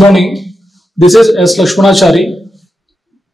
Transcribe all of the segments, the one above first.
morning. This is S. Lakshmanachari,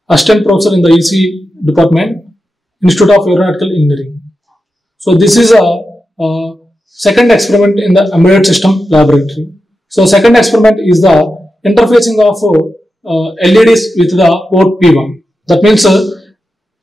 Assistant Professor in the EC Department, Institute of Aeronautical Engineering. So this is a, a second experiment in the embedded system laboratory. So second experiment is the interfacing of uh, LEDs with the port P1. That means uh,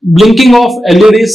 blinking of LEDs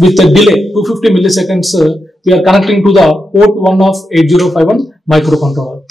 with a delay 250 milliseconds uh, we are connecting to the port 1 of 8051 microcontroller.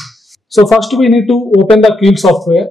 So first we need to open the Cube software.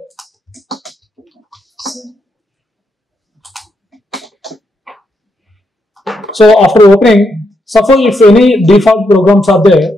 So after opening, suppose if any default programs are there,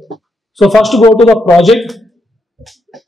so first go to the project,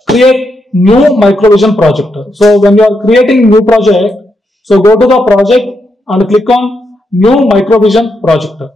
create new microvision projector. So when you are creating new project, so go to the project and click on new microvision projector.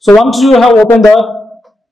So once you have opened that,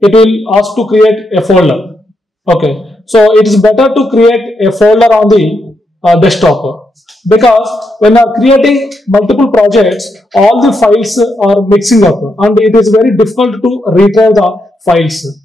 it will ask to create a folder. Okay. So it is better to create a folder on the uh, desktop because when you are creating multiple projects, all the files are mixing up and it is very difficult to retrieve the files.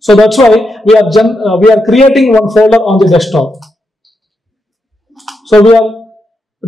So that's why we are uh, we are creating one folder on the desktop. So we are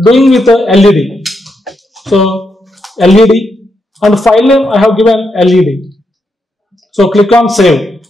doing with the LED. So LED and file name I have given LED. So click on save.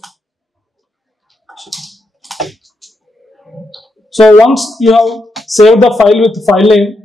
So once you have saved the file with file name,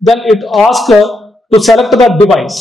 then it asks to select the device.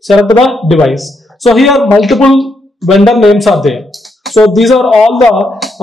Select the device. So here multiple vendor names are there. So these are all the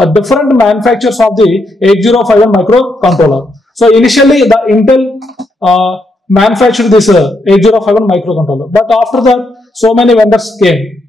uh, different manufacturers of the 8051 microcontroller. So initially the Intel uh, manufactured this uh, 8051 microcontroller, but after that so many vendors came.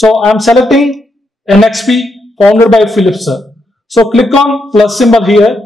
So I am selecting NXP founded by Philips. So click on plus symbol here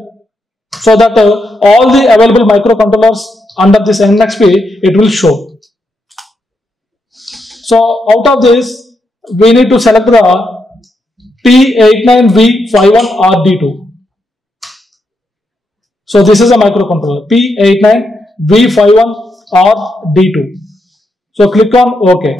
so that uh, all the available microcontrollers under this NXP it will show. So out of this we need to select the P89V51RD2. So this is a microcontroller P89V51RD2. So click on OK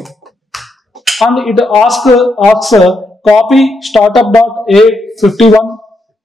and it asks asks uh, copy startup.a51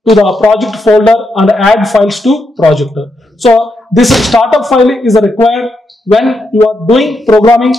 to the project folder and add files to project. So this startup file is required when you are doing programming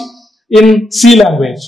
in C language.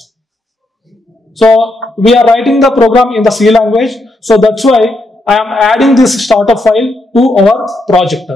So we are writing the program in the C language. So that's why I am adding this startup file to our project.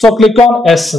So click on S.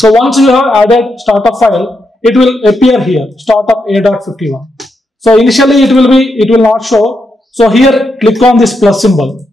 So once you have added startup file, it will appear here, startup A.51. So initially it will be, it will not show. So here click on this plus symbol.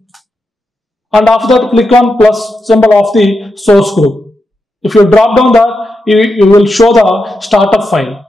And after that click on plus symbol of the source group. If you drop down that, you, you will show the startup file.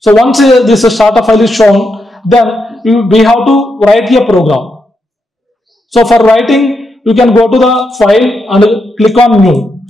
So once uh, this startup file is shown, then we have to write a program. So for writing, you can go to the file and click on new.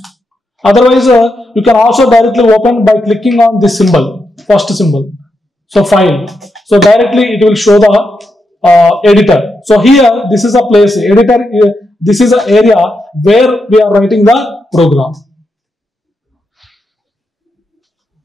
Otherwise, uh, you can also directly open by clicking on this symbol, first symbol. So file. So directly it will show the uh, editor. So here, this is a place, editor, uh, this is an area where we are writing the program.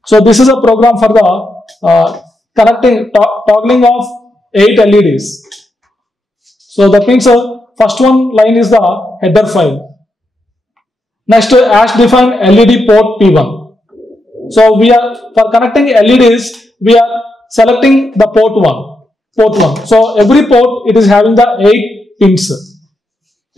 So this is a program for the uh, connecting, to toggling of 8 LEDs. So that means uh, first one line is the header file. Next, as defined LED port P1. So we are, for connecting LEDs, we are selecting the port 1. Port 1. So every port, it is having the 8 pins.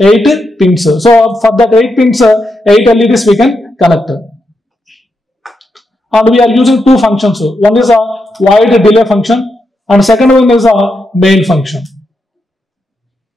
8 pins. So for that 8 pins, 8 LEDs we can connect. And we are using two functions. One is a void delay function and second one is a main function.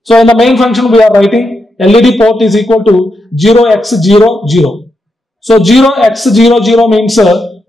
So in the main function, we are writing LED port is equal to 0x00. So 0x00 means, uh,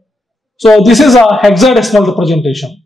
so this is a hexadecimal representation.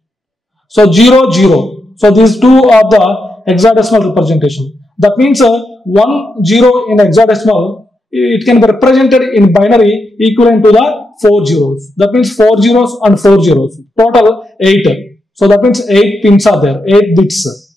So 0, 0. So these two are the hexadecimal representation. That means uh, 1, 0 in hexadecimal, it can be represented in binary equivalent to the 4 zeros. That means 4 zeros and 4 zeros. Total 8. So that means 8 pins are there, 8 bits.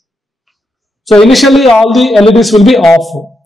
So initially all the LEDs will be off.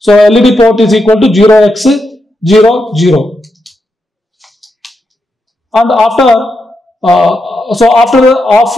So LED port is equal to 0x00. and after uh, so after the off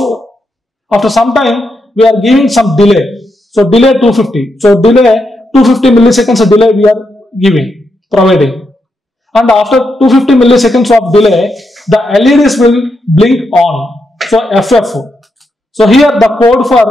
after some time we are giving some delay. So delay 250 so delay 250 milliseconds delay we are giving providing. And after 250 milliseconds of delay the leds will blink on. So ff so here the code for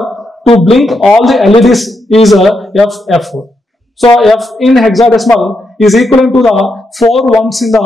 to blink all the leds is uh, ff so f in hexadecimal is equivalent to the four ones in the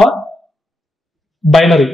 binary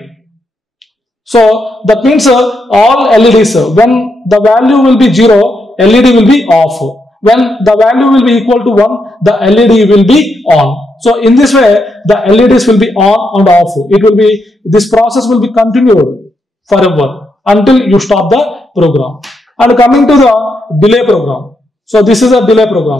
so that means uh, all LEDs, uh, when the value will be 0, LED will be off. When the value will be equal to 1, the LED will be on. So in this way, the LEDs will be on and off. It will be, this process will be continued forever until you stop the program. And coming to the delay program. So this is a delay program.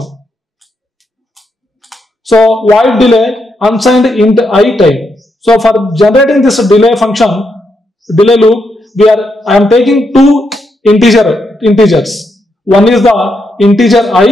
So void delay unsigned int i time. So for generating this delay function, delay loop, we are I am taking two integer integers. One is the integer i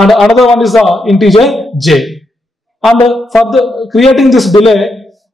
and another one is the integer j. And for the creating this delay,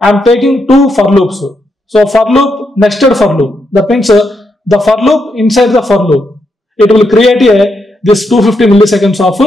I am taking two for loops. So for loop, nested for loop. That means the for loop inside the for loop, it will create a this 250 milliseconds of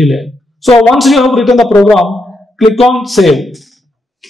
delay. So once you have written the program, click on save.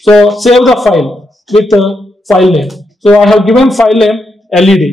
So save the file with the file name. So I have given file name LED.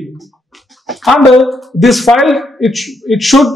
And uh, this file, it, sh it should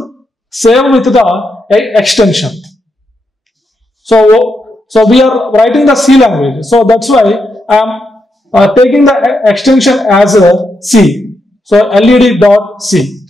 save with the uh, extension. So, so we are writing the C language. So that's why I am uh, taking the e- extension as a C. So LED.C.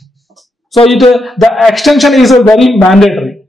So it, uh, the extension is a very mandatory.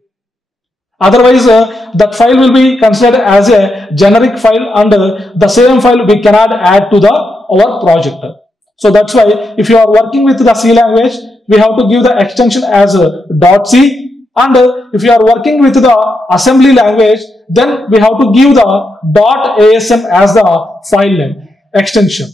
Otherwise, uh, that file will be considered as a generic file and uh, the same file we cannot add to the our project. So that's why if you are working with the C language, we have to give the extension as a .c and uh, if you are working with the assembly language, then we have to give the .asm as the file name extension.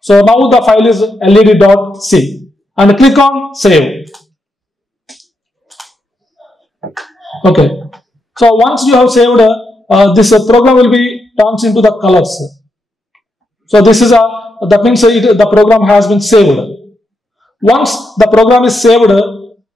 So now the file is led.c and click on save. Okay. So once you have saved, uh, this uh, program will be turns into the colors. So this is a that means it, the program has been saved. Once the program is saved,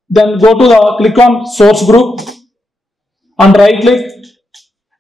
then go to the click on source group and right click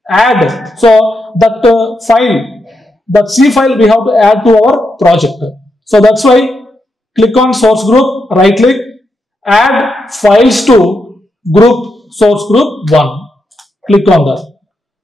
add. So that uh, file, that C file we have to add to our project. So that's why click on source group, right click, add files to group source group 1. Click on that.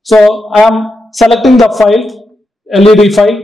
So I am selecting the file, LED file,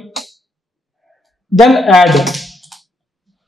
then add.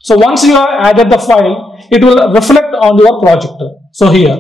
So once you have added the file, it will reflect on your project. So here,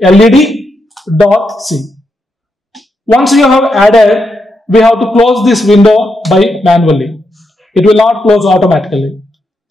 led.c. Once you have added, we have to close this window by manually. It will not close automatically.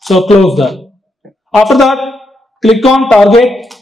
So close that. After that, click on target,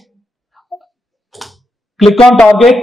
click on target,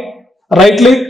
right click,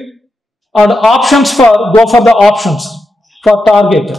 and options for, go for the options for target.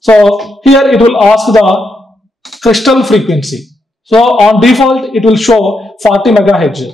So here it will ask the crystal frequency. So on default it will show 40 megahertz.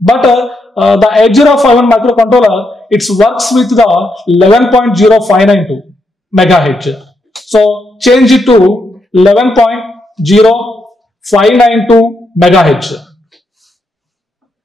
But uh, uh, the 8051 microcontroller it works with the 11.0592 megahertz. So change it to 11.0592 megahertz.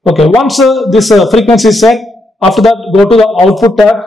Okay, once uh, this uh, frequency is set, after that go to the output tab.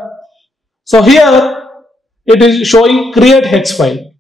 So here it is showing create hex file.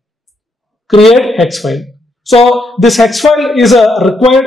Create hex file. So this hex file is uh, required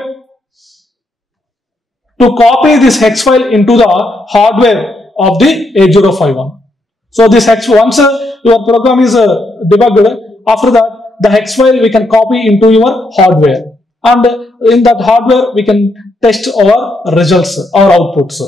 to copy this hex file into the hardware of the 8051. So this hex once uh, your program is uh, debugged, after that the hex file we can copy into your hardware and in that hardware we can test our results our outputs.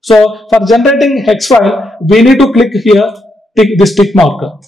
So for generating hex file we need to click here tick this tick mark.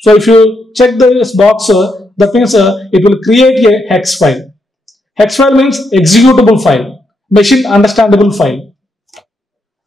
So if you check this box that means it will create a hex file. Hex file means executable file, machine understandable file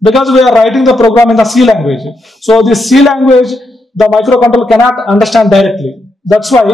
because we are writing the program in the C language. So this C language, the microcontroller cannot understand directly. That's why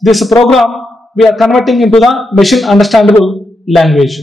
this program we are converting into the machine understandable language.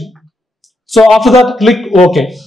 So after that, click OK.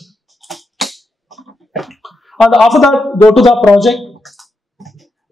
And after that, go to the project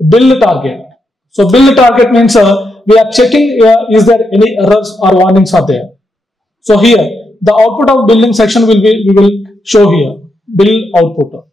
build target. So build target means uh, we are checking uh, is there any errors or warnings are there. So here the output of building section will be we will show here build output.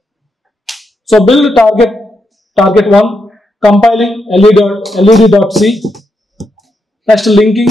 So build target target one compiling led led.c next linking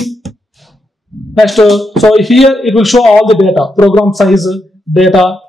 next uh, so here it will show all the data program size data.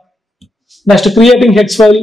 Next creating hex file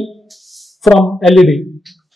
from led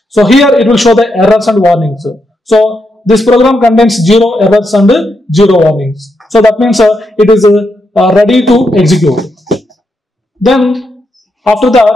so here it will show the errors and warnings. So this program contains zero errors and zero warnings. So that means uh, it is uh, ready to execute. Then after that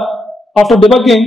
after debugging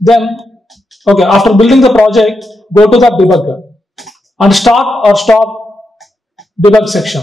then okay after building the project go to the debugger and start or stop debug section.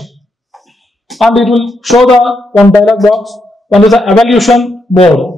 And it will show the one dialog box one is the evaluation mode.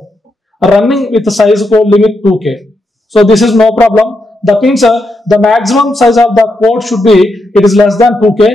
Running with the size code limit 2k so this is no problem. That means uh, the maximum size of the code should be it is less than 2k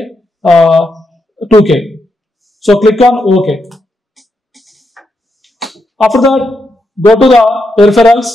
uh, 2k so click on ok. After that go to the peripherals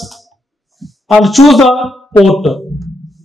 and choose the port.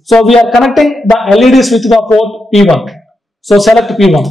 So we are connecting the leds with the port p1 so select p1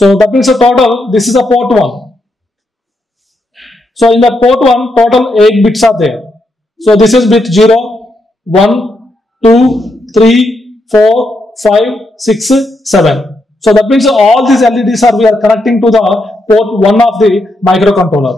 so that means the total this is a port 1 so in that port 1 total 8 bits are there. So this is bit 0 1 2 3 4 5 6 7 so that means all these leds are we are connecting to the port 1 of the microcontroller.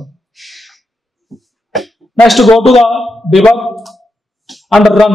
Next go to the debug and run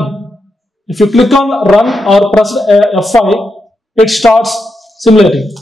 if you click on run or press uh, F5 it starts simulating.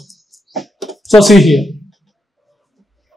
So see here.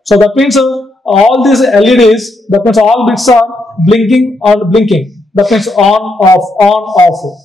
So that means uh, all these LEDs that means all bits are blinking or blinking. That means on off on off.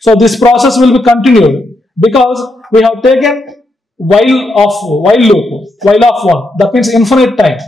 So this process will be continued because we have taken while of while loop while of one. That means infinite time.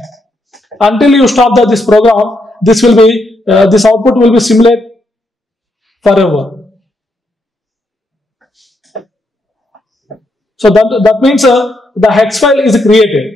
Until you stop the, this program this will be uh, this output will be simulate forever. So that that means uh, the hex file is created.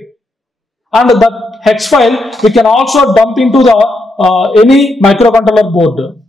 And that hex file we can also dump into the uh, any microcontroller board.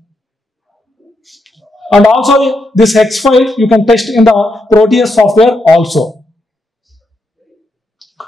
And also this hex file you can test in the proteus software also.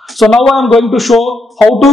So now i am going to show how to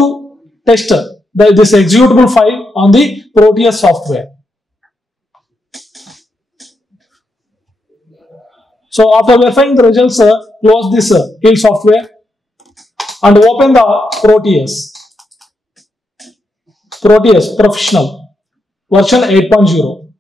test the, this executable file on the proteus software so after verifying the results uh, close this uh, software and open the proteus. Proteus Professional. Version 8.0.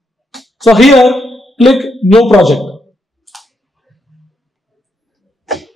So here click new project.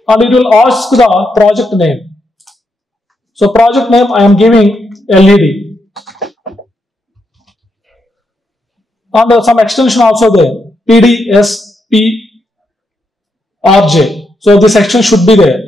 And it will ask the project name. So project name I am giving LED and some extension also there PDSPRJ. So this section should be there.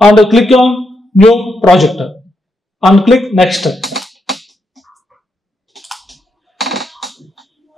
And click on new project and click next.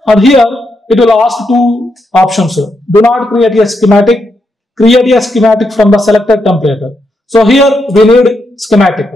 And here it will ask two options. Do not create a schematic. Create a schematic from the selected template. So here we need schematic.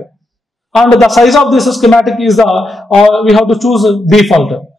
And the size of this schematic is the uh, we have to choose default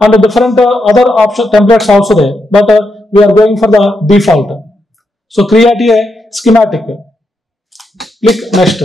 and different uh, other option templates also there but uh, we are going for the default so create a schematic click next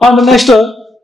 and next,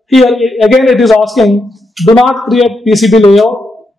here again it is asking, do not create PCB layout,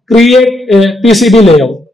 create a PCB layout.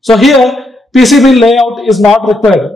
So here PCB layout is not required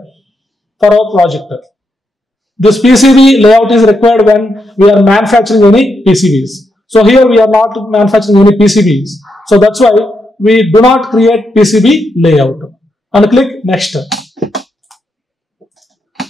for our project. This PCB layout is required when we are manufacturing any PCBs. So here we are not manufacturing any PCBs. So that's why we do not create PCB layout. And click next.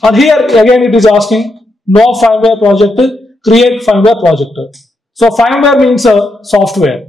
And here again it is asking no firmware project create firmware project. So firmware means a software.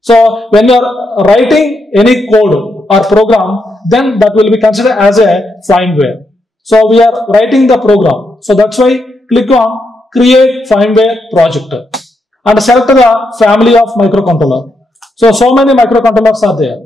So when you are writing any code or program, then that will be considered as a firmware. So we are writing the program. So that's why click on create firmware project and select the family of microcontroller. So, so many microcontrollers are there.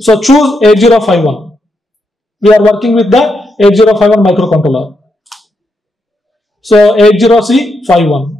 So choose 8051. We are working with the 8051 microcontroller. So 80C51.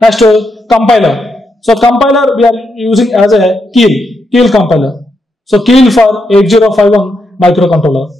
Next compiler. So compiler we are using as a Keil, Keil compiler. So Keil for 8051 microcontroller.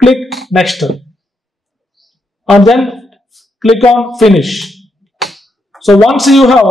Click next. And then click on finish. So once you have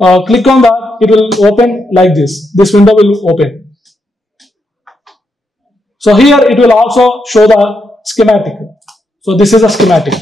uh, click on that, it will open like this. This window will open. So here it will also show the schematic. So this is a schematic.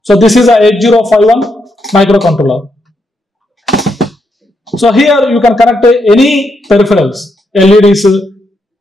So this is a 8051 microcontroller. So here you can connect any peripherals, LEDs,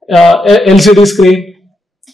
uh, LCD screen,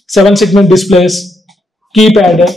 7 segment displays, keypad,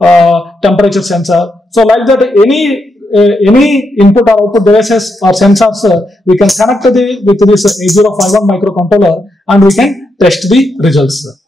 uh, temperature sensor. So like that any uh, any input or output devices or sensors uh, we can connect the, with this 8051 microcontroller and we can test the results.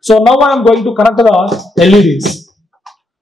So now I am going to connect the LEDs.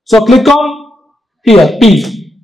So click on here P.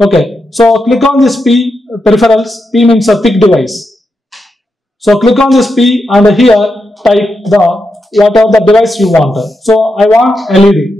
Okay. So click on this P peripherals. P means a pick device. So click on this P and here type the whatever the device you want. So I want LED.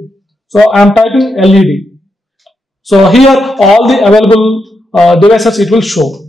So I am typing LED. So here all the available uh, devices it will show.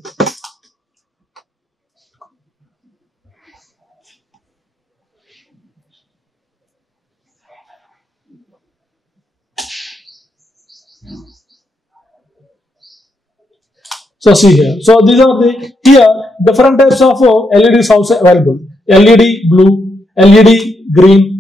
So see here. So these are the here different types of uh, LEDs also available. LED blue, LED green,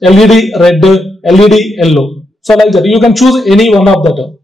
LED red, LED yellow. So like that you can choose any one of that.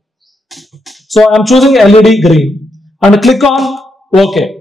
So I am choosing LED green and click on OK.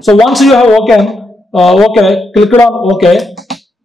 So once you have OK, uh, OK, click on OK.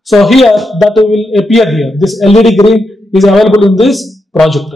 So here that will appear here. This LED green is available in this project.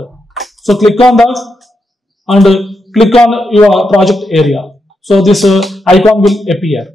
So click on that and click on your project area. So this uh, icon will appear.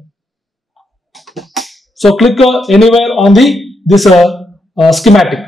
So click uh, anywhere on the this uh, uh, schematic.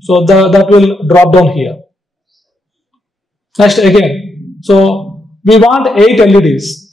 So the, that will drop down here. Next again. So we want 8 LEDs.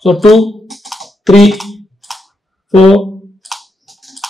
So 2, 3, 4,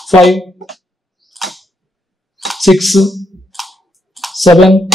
5, 6, 7,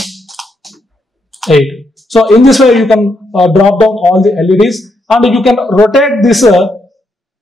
8. So in this way you can uh, drop down all the LEDs and you can rotate this uh,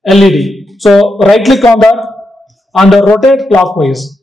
LED. So right click on that and rotate clockwise.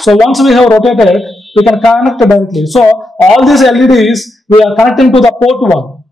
So once we have rotated, we can connect directly. So all these LEDs we are connecting to the port 1.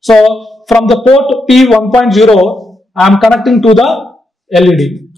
So from the port P1.0, I am connecting to the LED.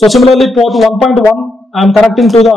So similarly port 1.1, I am connecting to the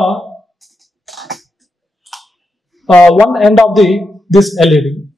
uh, one end of the this LED.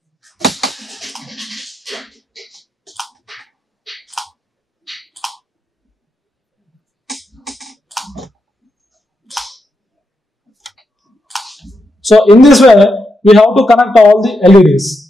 So in this way, we have to connect all the LEDs.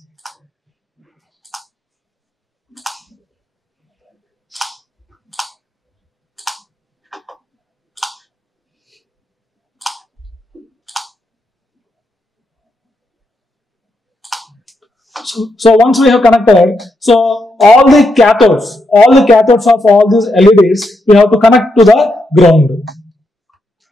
So, once we have connected, so all the cathodes, all the cathodes of all these LEDs, we have to connect to the ground.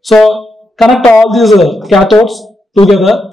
So connect all these uh, cathodes together.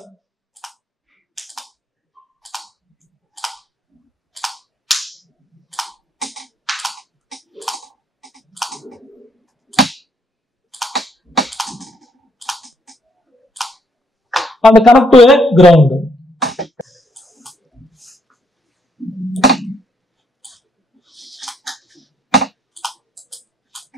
And connect to a ground.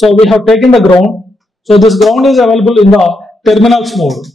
So we have taken the ground. So this ground is available in the terminals mode.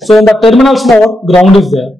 So in the terminals mode, ground is there.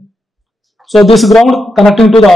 So this ground connecting to the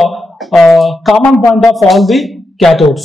uh, common point of all the cathodes.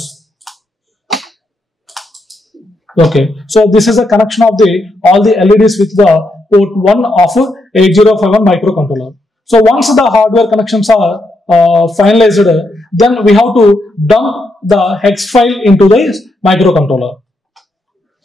Okay. So this is a connection of the all the LEDs with the port 1 of 8051 microcontroller. So once the hardware connections are uh, finalized, then we have to dump the hex file into the microcontroller.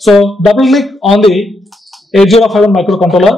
So double click on the 8051 microcontroller.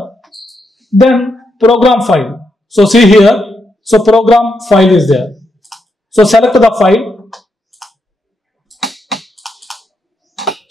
Then program file. So see here. So program file is there. So select the file.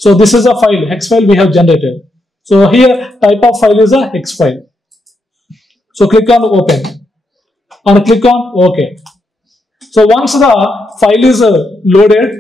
So this is a file, hex file we have generated. So here type of file is a hex file. So click on open and click on OK. So once the file is uh, loaded,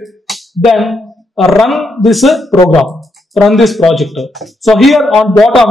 then uh, run this uh, program, run this project. So here on bottom,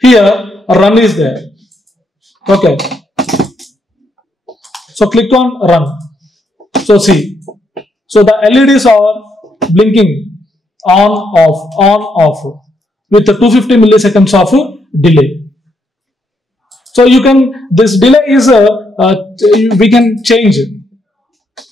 here run is there. Okay. So click on run. So see. So the LEDs are blinking on off on off with the 250 milliseconds of delay. So you can this delay is uh, uh, we can change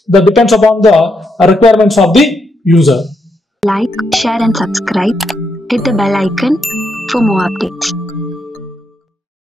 that depends upon the requirements of the user. Like, share and subscribe. Hit the bell icon for more updates.